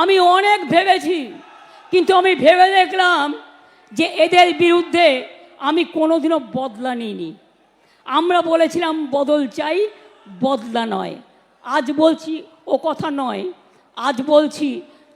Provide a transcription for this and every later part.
আমি অনেক ভেবেছি, কিন্তু আমি ভেবে দেখলাম যে এদের বিরুদ্ধে আমি কোনোদিনও বদলা নিইনি। আমরা বলেছিলাম, বদল চাই, বদলা নয়। আজ বলছি, ও কথা নয়। আজ বলছি,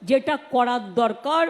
যেটা করার দরকার।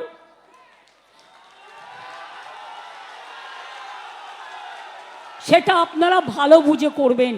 সেটা আপনারা ভালো বুঝে করবেন।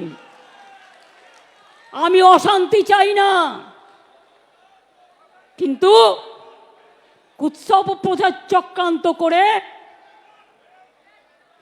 আমি অশান্তি চাই না। কিন্তু উৎসব প্রচার চক্রান্ত করে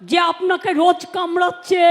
যে আপনাকে রোজ কামড়াচ্ছে,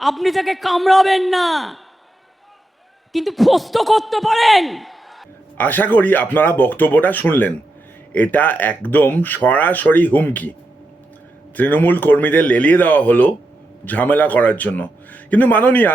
আপনি তাকে কামড়াবেন না, কিন্তু ফস্ত করতে পারেন। আশা করি আপনারা বক্তব্যটা শুনলেন। এটা একদম সরাসরি হুমকি। তৃণমূল কর্মীদের লেলিয়ে দেওয়া হলো ঝামেলা করার জন্য। কিন্তু মাননীয়া,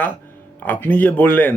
আপনি যে বললেন,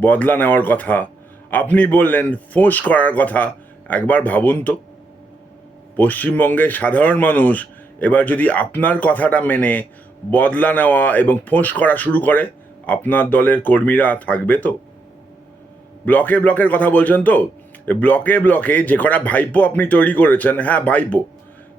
বদলা নেওয়ার কথা আপনি বললেন ফোঁস করার কথা। একবার ভাবুন তো। পশ্চিমবঙ্গের সাধারণ মানুষ এবার যদি আপনার কথাটা মেনে বদলা নেওয়া এবং ফোঁস করা শুরু করে, আপনার দলের কর্মীরা থাকবে তো? ব্লকে ব্লকের কথা বলছেন তো? ব্লকে ব্লকে যে কটা ভাইপো আপনি তৈরি করেছেন হ্যাঁ ভাইপো।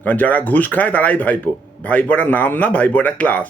কারণ যারা ঘুষ খায় তারাই ভাইপো। ভাইপোটা নাম না, ভাইপোটা ক্লাস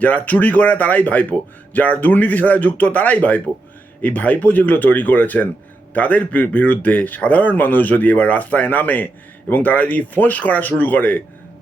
যারা চুরি করে তারাই ভাইপো। যারা দুর্নীতির সাথে যুক্ত তারাই ভাইপো। এই ভাইপো যেগুলো তৈরি করেছেন, তাদের বিরুদ্ধে সাধারণ মানুষ যদি এবার রাস্তায় নামে এবং তারা যদি ফোঁস করা শুরু করে,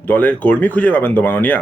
দলের কর্মী খুঁজে পাবেন তো মাননীয়া?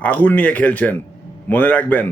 আগুন নিয়ে খেলছেন, মনে রাখবেন,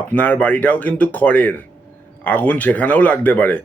আপনার বাড়িটাও কিন্তু খড়ের, আগুন সেখানেও লাগতে পারে।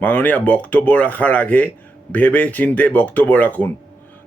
মাননীয়া, বক্তব্য রাখার আগে ভেবে চিনতে বক্তব্য রাখুন।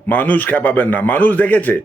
মানুষ খেপাবেন না, মানুষ দেখেছে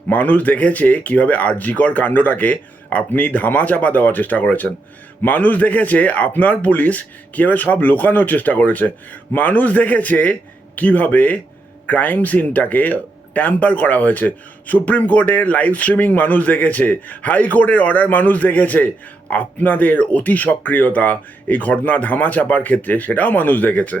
মানুষ দেখেছে কীভাবে আর্যিকর কাণ্ডটাকে আপনি ধামাচাপা দেওয়ার চেষ্টা করেছেন। মানুষ দেখেছে আপনার পুলিশ কীভাবে সব লুকানোর চেষ্টা করেছে। মানুষ দেখেছে কীভাবে ক্রাইম সিনটাকে ট্যাম্পার করা হয়েছে। সুপ্রিম কোর্টের লাইভ স্ট্রিমিং মানুষ দেখেছে হাইকোর্টের অর্ডার মানুষ দেখেছে। আপনাদের অতি সক্রিয়তা এই ঘটনা ধামা চাপার ক্ষেত্রে সেটাও মানুষ দেখেছে।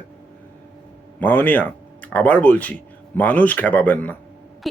মাননীয়া, আবার বলছি, মানুষ খেপাবেন না।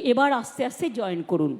এবার আস্তে আস্তে জয়েন করুন।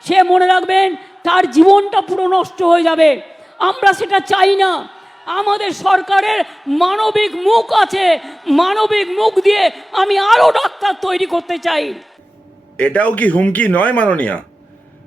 সে মনে রাখবেন, তার জীবনটা পুরো নষ্ট হয়ে যাবে। আমরা সেটা চাই না। আমাদের সরকারের মানবিক মুখ আছে। মানবিক মুখ দিয়ে আমি আরও ডাক্তার তৈরি করতে চাই। এটাও কি হুমকি নয়, মাননীয়া?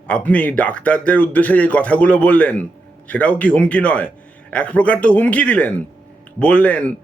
আপনি ডাক্তারদের উদ্দেশ্যে যে কথাগুলো বললেন, সেটাও কি হুমকি নয়? এক প্রকার তো হুমকি দিলেন। বললেন,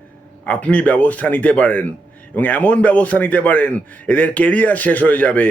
আপনি ব্যবস্থা নিতে পারেন। এবং এমন ব্যবস্থা নিতে পারেন, এদের কেরিয়ার শেষ হয়ে যাবে।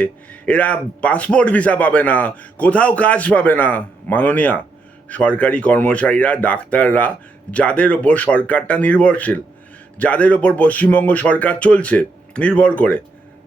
এরা পাসপোর্ট ভিসা পাবে না, কোথাও কাজ পাবে না। মাননীয়া, সরকারি কর্মচারীরা, ডাক্তাররা, যাদের ওপর সরকারটা নির্ভরশীল, যাদের ওপর পশ্চিমবঙ্গ সরকার চলছে, নির্ভর করে,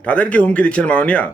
তাদেরকে হুমকি দিচ্ছেন মাননীয়া।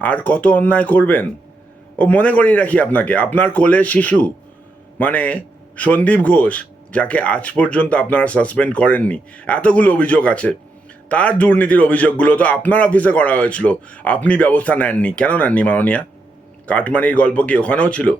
আর কত অন্যায় করবেন? ও মনে করিয়ে রাখি আপনাকে, আপনার কোলে শিশু মানে সন্দীপ ঘোষ, যাকে আজ পর্যন্ত আপনারা সাসপেন্ড করেননি, এতগুলো অভিযোগ আছে। তার দুর্নীতির অভিযোগগুলো তো আপনার অফিসে করা হয়েছিল। আপনি ব্যবস্থা নেননি। কেন নেননি মাননীয়া? কাটমানির গল্প কি ওখানেও ছিল?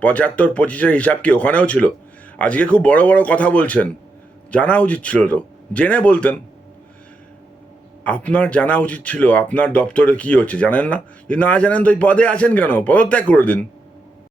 পঁচাত্তর পঁচিশের হিসাব কি ওখানেও ছিল? আজকে খুব বড় বড় কথা বলছেন। জানা উচিত ছিল তো। জেনে বলতেন। আপনার জানা উচিত ছিল, আপনার দপ্তরে কি হচ্ছে জানেন না? না জানেন তো ওই পদে আছেন কেন? পদত্যাগ করে দিন।